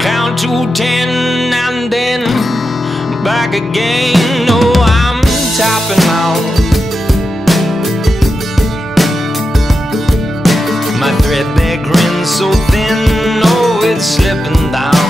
count to ten and then back again. Oh, I'm tapping out. My threadbare grin so thin, oh, it's slipping down.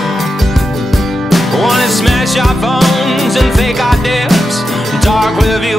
Wanna smash our phones and fake our dips, talk with you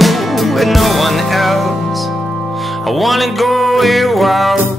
and no one else. I wanna go AWOL.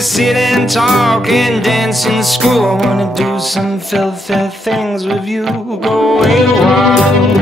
Sit and talk and dance and screw. I wanna do some filthy things with you. Go a while.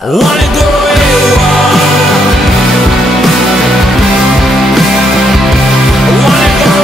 I wanna go. I wanna go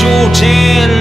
to ten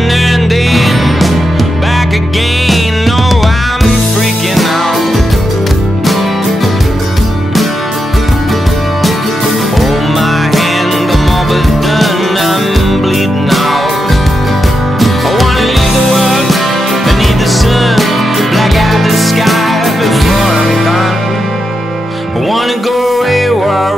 I wanna go AWOL.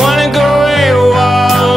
wanna go while.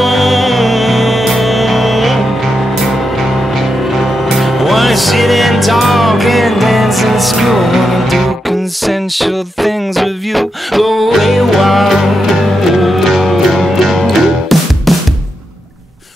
Wanna sit and talk and dance and screw. Wanna do consensual things with you. Go AWOL.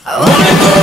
I wanna go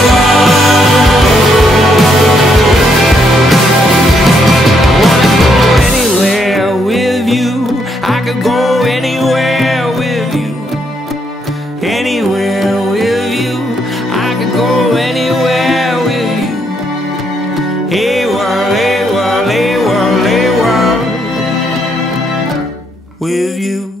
with you.